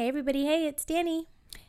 Hey, everybody. Hey, it's Danny.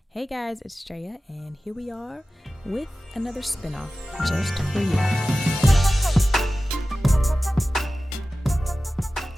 Hey guys, it's Straya, and here we are with another spinoff just for you.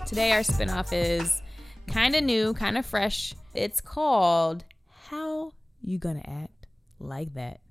Today, our spinoff is kind of new, kind of fresh. It's called How You Gonna Act Like That?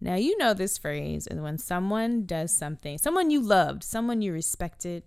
Now, you know this phrase is when someone does something, someone you loved, someone you respected,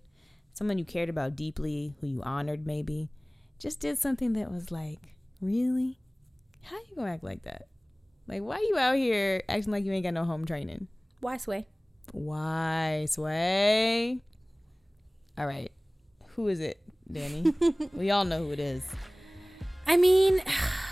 someone you cared about deeply, who you honored maybe, just did something that was like, really? How you gonna act like that? Like, why you out here acting like you ain't got no home training? Why sway? Why, Sway? All right. Who is it, Danny? we all know who it is. I mean,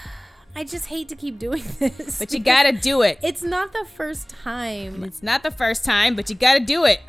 I just hate to keep doing this. But you gotta do it. It's not the first time. It's not the first time, but you gotta do it.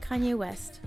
Kanye West,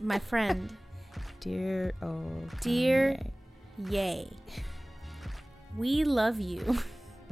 my friend, Dear, oh, Dear- Kanye. Yay. We love you.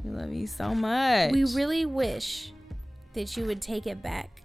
we love you so much. We really wish that you would take it back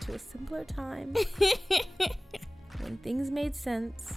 to a simpler time when things made sense.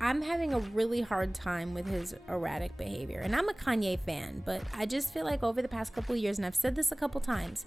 I'm having a really hard time with his erratic behavior. And I'm a Kanye fan, but I just feel like over the past couple of years and I've said this a couple times,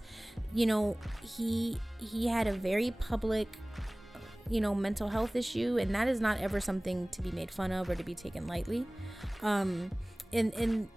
you know, he he had a very public you know, mental health issue and that is not ever something to be made fun of or to be taken lightly. Um and and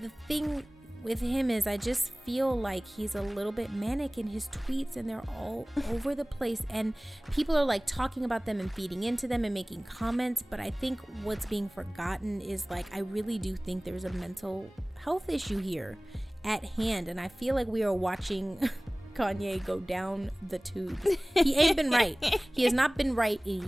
the thing with him is I just feel like he's a little bit manic in his tweets and they're all over the place. And people are like talking about them and feeding into them and making comments. But I think what's being forgotten is like I really do think there's a mental health issue here at hand. And I feel like we are watching Kanye go down the tube. He ain't been right. He has not been right in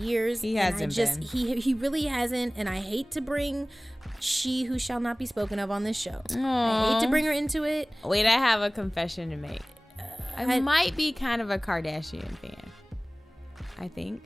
years. He hasn't just been. he he really hasn't and I hate to bring she who shall not be spoken of on this show. I hate to bring her into it. Wait, I have a confession to make. Uh, I, I- might be kind of a Kardashian fan. I think.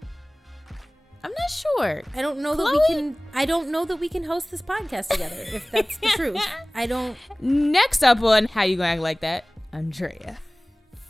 I'm not sure. I don't know that we can. I don't know that we can host this podcast together. If that's the truth, I don't. Next up on How You Gonna Act Like That? Andrea.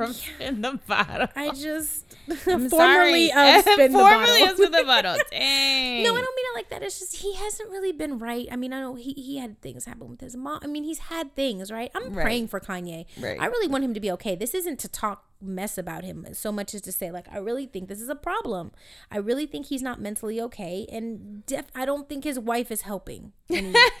From Spin the Bottle. I just I'm formerly sorry. of spin the Formerly bottle. of Spin the Bottle. Dang. No, I don't mean like that. It's just he hasn't really been right. I mean, I know he, he had things happen with his mom. I mean, he's had things, right? I'm Right. praying for Kanye. Right. I really want him to be okay. This isn't to talk mess about him so much as to say like I really think this is a problem. I really think he's not mentally okay and def- I don't think his wife is helping any,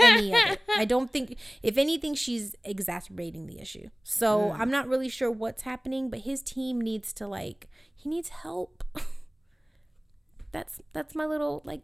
any of it. I don't think if anything she's exacerbating the issue. So, mm. I'm not really sure what's happening, but his team needs to like he needs help. that's that's my little like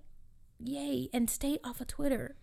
yay and stay off of Twitter.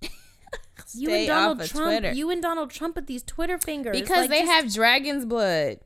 you and Stay Donald off of Trump, Twitter. you and Donald Trump with these Twitter fingers because Like, they just- have dragon's blood.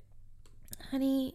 honey.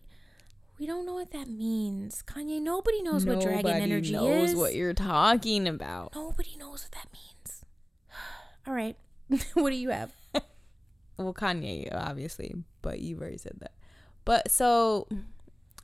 We don't know what that means, Kanye. Nobody knows what dragon energy is. Nobody energy knows is. what you're talking about. Nobody knows what that means. All right, what do you have? Well, Kanye, obviously, but you've already said that. But so,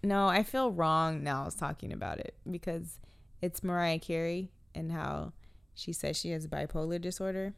no, I feel wrong now. I was talking about it because it's Mariah Carey and how she says she has bipolar disorder.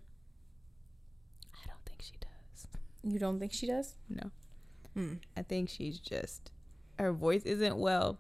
I don't think she does. You don't think she does? No. Hmm. I think she's just her voice isn't well.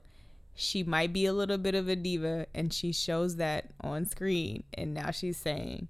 She might be a little bit of a diva and she shows that on screen and now she's saying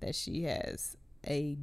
that she has a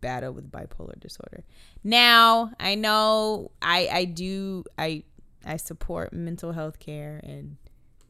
battle with bipolar disorder. Now, I know I I do I I support mental health care and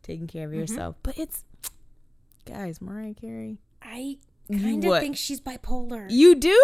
taking care of mm-hmm. yourself, but it's guys, Mariah Carey. I kind of think she's bipolar. You do?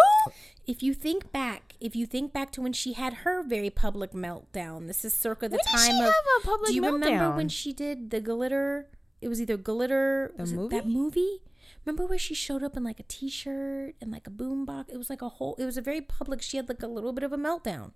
if you think back, if you think back to when she had her very public meltdown, this is circa the When did time she of. have a public do you remember when she did the glitter? It was either glitter. The it that movie? movie? Remember where she showed up in like a t-shirt and like a boombox? It was like a whole. It was a very public. She had like a little bit of a meltdown,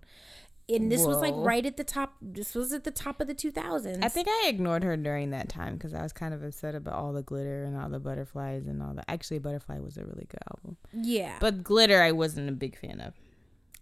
and this was like right at the top. This was at the top of the two thousands. I think I ignored her during that time because I was kind of upset about all the glitter and all the butterflies and all that. Actually, Butterfly was a really good album, Yeah. but glitter I wasn't a big fan of.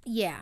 Yeah.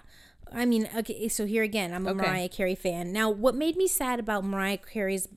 I mean, okay, so here again, I'm a Okay. Mariah Carey fan. Now, what made me sad about Mariah Carey's,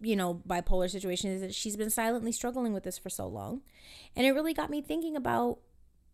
you know, bipolar situation is that she's been silently struggling with this for so long. And it really got me thinking about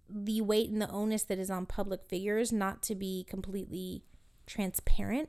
the weight and the onus that is on public figures not to be completely transparent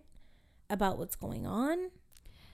about what's going on.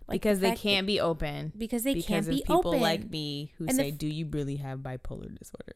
Like because the they can't be open. because they because can't be people open. like me who And say, "Do you really have bipolar disorder?"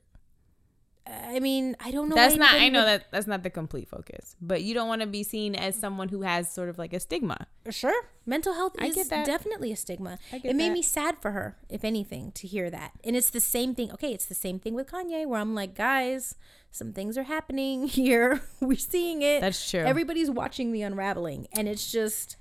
I mean, I don't know. that's not. I know would- that that's not the complete focus, but you don't want to be seen as someone who has sort of like a stigma. Sure. Mental health I is definitely a stigma. It made that. me sad for her, if anything, to hear that. And it's the same thing. Okay, it's the same thing with Kanye, where I'm like, guys, some things are happening here. We're seeing it. That's true. Everybody's watching the unraveling. And it's just,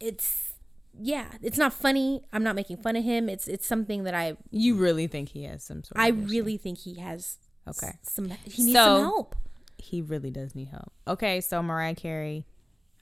it's, yeah, it's not funny. I'm not making fun of him. It's it's something that I You really think he has some sort? I really think he has Okay. s- some he needs So- some help. he really does need help. Okay, so Mariah Carey,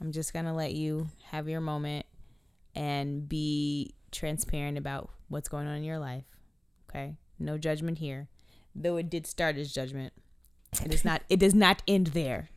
I'm just gonna let you have your moment and be transparent about what's going on in your life. Okay, no judgment here, though it did start as judgment. It is not. It does not end there.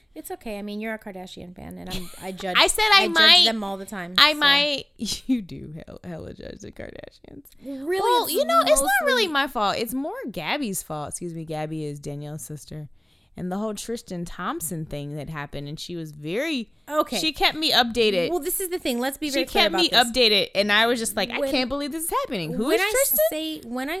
It's okay. I mean, you're a Kardashian fan, and I'm I judge. I said I judge might- them all the time. I so. might. You do hell, hella judge the Kardashians. really. Well, you know, it's not really my fault. It's more Gabby's fault. Excuse me, Gabby is Danielle's sister. And the whole Tristan Thompson thing that happened, and she was very Okay. She kept me updated. Well, this is the thing. Let's be she very clear kept me this. updated, and I was just like, I can't believe this is happening. Who when is I Tristan? say when I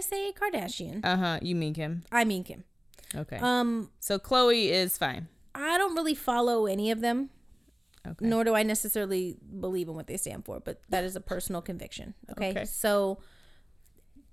say Kardashian, Uh huh. You mean Kim? I mean Kim. Okay. Um, so Khloé is fine. I don't really follow any of them, Okay. nor do I necessarily believe in what they stand for. But that is a personal conviction. Okay. Okay. So,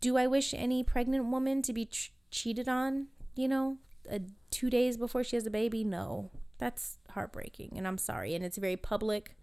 do I wish any pregnant woman to be ch- cheated on? You know, uh, two days before she has a baby? No, that's heartbreaking, and I'm sorry. And it's very public.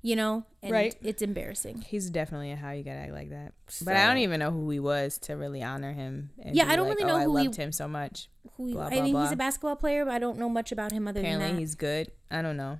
You know, and Right. It's embarrassing. He's definitely a how you gotta act like that. But I don't even know who he was to really honor him. and Yeah, I don't like, really oh, know I who he- loved him so much. Who Blah, I blah, mean, he's a basketball player, but I don't know much about him other than Apparently that. he's good. I don't know.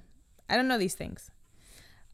I don't know these things.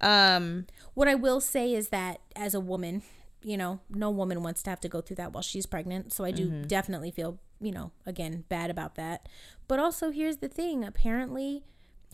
Um. What I will say is that as a woman, you know, no woman wants to have to go through that while she's pregnant. So I do Mm-hmm. definitely feel, you know, again, bad about that. But also, here's the thing apparently,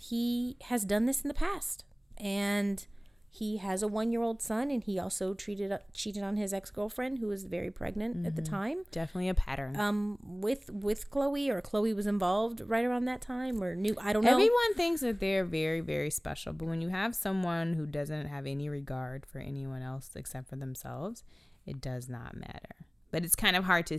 he has done this in the past. And he has a one year old son, and he also treated cheated on his ex girlfriend, who was very pregnant at the Mm-hmm. time. Definitely a pattern. Um, with with Khloé, or Khloé was involved right around that time, or knew I don't know. Everyone thinks that they're very, very special, but when you have someone who doesn't have any regard for anyone else except for themselves, it does not matter. But it's kind of hard to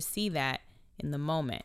see that in the moment.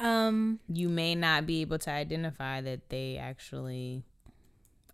um, You may not be able to identify that they actually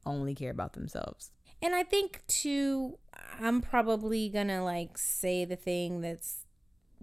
only care about themselves. And I think too, I'm probably gonna like say the thing that's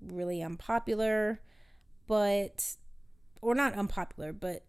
really unpopular, but or not unpopular, but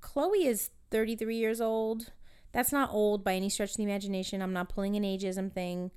Khloé is 33 years old. That's not old by any stretch of the imagination. I'm not pulling an ageism thing,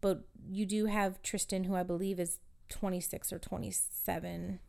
but you do have Tristan, who I believe is 26 or 27.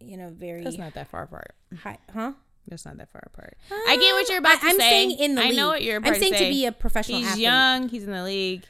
You know, very That's not that far apart. high, huh? That's not that far apart. I get what you're about to I, am say. saying in the I know what you're about I'm to saying say. to be a professional He's athlete. young. He's in the league,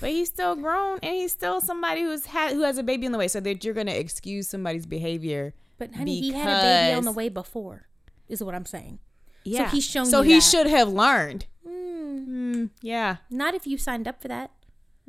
but he's still grown, and he's still somebody who's had who has a baby on the way. So that you're gonna excuse somebody's behavior. But honey, he had a baby on the way before, is what I'm saying. Yeah. So he's shown So you he that. should have learned. Mm, Mm, yeah. not if you signed up for that.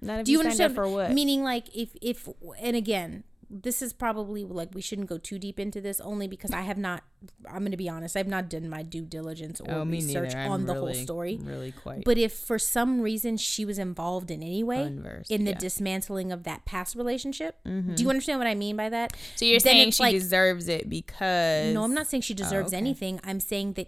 Not if Do you signed understand? up for what? Meaning, like, if if and again, this is probably like we shouldn't go too deep into this, only because I have not. I'm going to be honest. I've not done my due diligence or oh, research on the whole story. Really quite. But if for some reason she was involved in any way Unversed, in the yeah. dismantling of that past relationship, mm-hmm. do you understand what I mean by that? so you're then saying she like- deserves it because No, I'm not saying she oh, deserves okay. anything. I'm saying that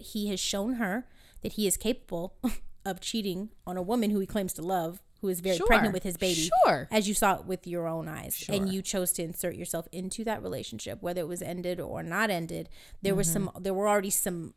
he has shown her that he is capable of cheating on a woman who he claims to love, who is very Sure. pregnant with his baby. Sure. As you saw it with your own eyes. Sure. And you chose to insert yourself into that relationship, whether it was ended or not ended. There was some there were already some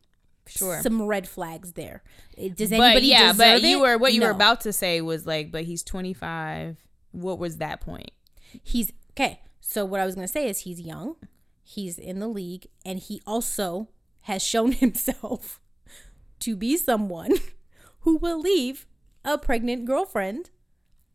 Mm-hmm. Sure. some red flags there. Eh, Does But anybody yeah, but you it? were what you were about to say was like, but he's 25. What was that point? he's okay. So what I was gonna say is he's young, he's in the league, and he also has shown himself to be someone who will leave a pregnant girlfriend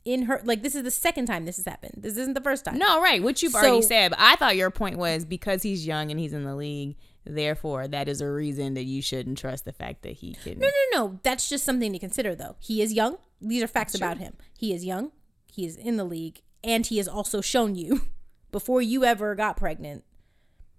in her like this is the second time this has happened. This isn't the first time. No, right. What you've already said. But I thought your point was because he's young and he's in the league, therefore that is a reason that you shouldn't trust the fact that he can. No, no, no. That's just something to consider though. He is young. These are facts about him. He is young. He is in the league and he has also shown you before you ever got pregnant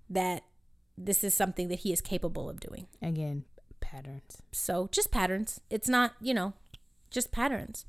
that this is something that he is capable of doing. Again, patterns. So just patterns. It's not, you know, just patterns.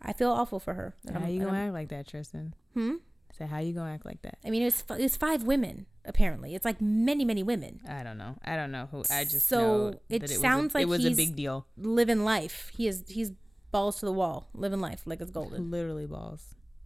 I feel awful for her. How I'm- you gonna act like that, Tristan? Hmm. So how you gonna act like that? I mean, it's f- it's five women apparently. It's like many many women I don't know. I don't know who. I just So, it that sounds a, like it was a big deal. living life. He is he's balls to the wall, living life like it's golden. Literally balls,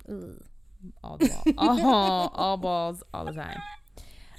Ugh. all the ball, all, all balls, all the time.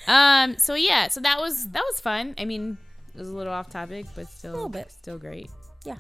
Um. So yeah. So that was that was fun. I mean, it was a little off topic, but still, a little bit. still great. Yeah.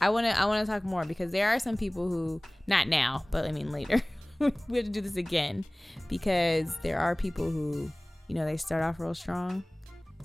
I want to I want to talk more because there are some people who not now, but I mean later. we have to do this again because there are people who, you know, they start off real strong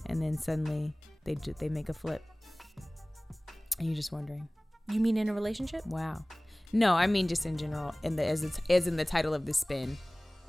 and then suddenly they ju- they make a flip. And you're just wondering, You mean in a relationship? wow. No, I mean just in general in the as it's, as in the title of the spin.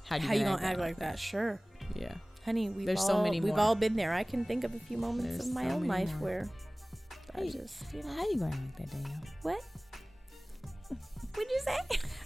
How, do How you gonna act like that? Sure, Yeah. honey. We've There's all, so many We've all been there. I can think of a few moments There's of my so own life more. where I just you know How you going to act like that, Danielle? what? What'd you say?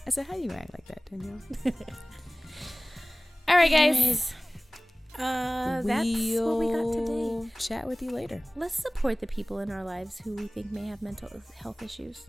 I said, how you gonna act like that, Danielle? All right, guys. Anyways, Uh, that's what we got today. We'll Chat with you later. Let's support the people in our lives who we think may have mental health issues.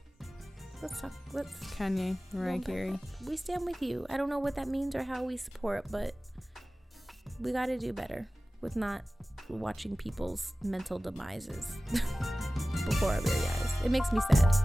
Let's talk. Let's. Kanye, Mariah Well, Carey. We stand with you. I don't know what that means or how we support, but we got to do better with not watching people's mental demises before our very eyes. It makes me sad.